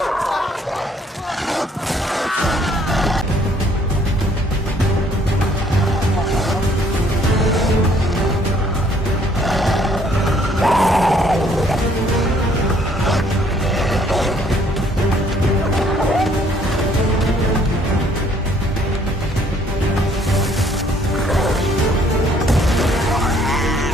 you